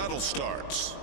battle starts.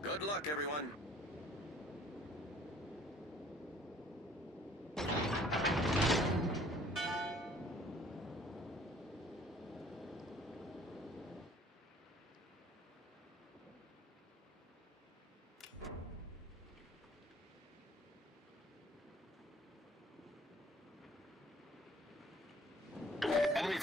Good luck, everyone.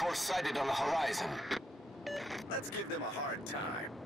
Enemy force sighted on the horizon. Let's give them a hard time.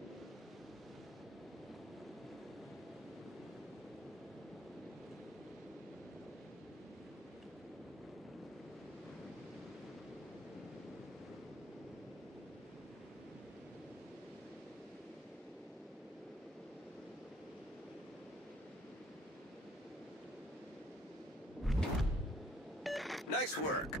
Nice work.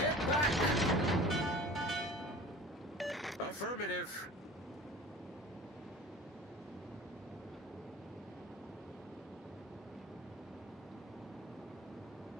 Get back!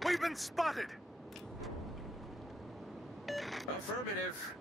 We've been spotted! Affirmative.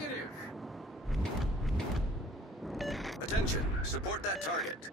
Negative. Attention, support that target.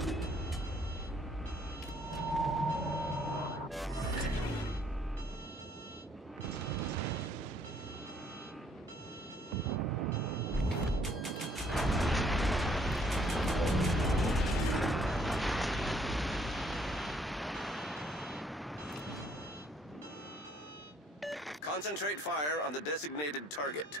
Concentrate fire on the designated target.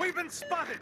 We've been spotted!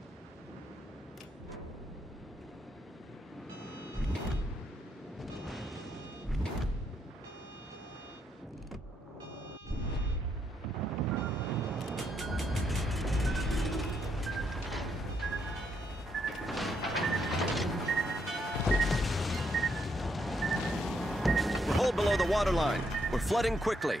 Follow the water line. We're flooding quickly.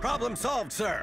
Problem solved, sir.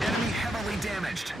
Enemy heavily damaged.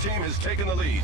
Team has taken the lead.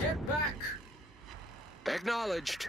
Get back! Acknowledged.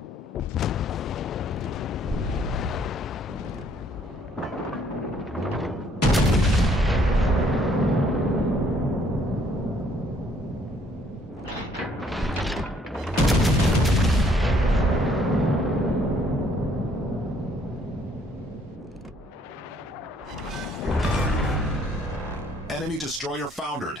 Enemy destroyer foundered.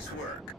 Nice work.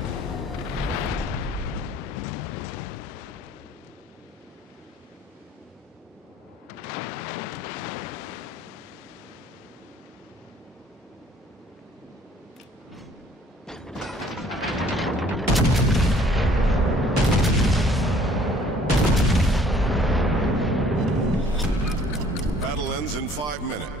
Five minutes.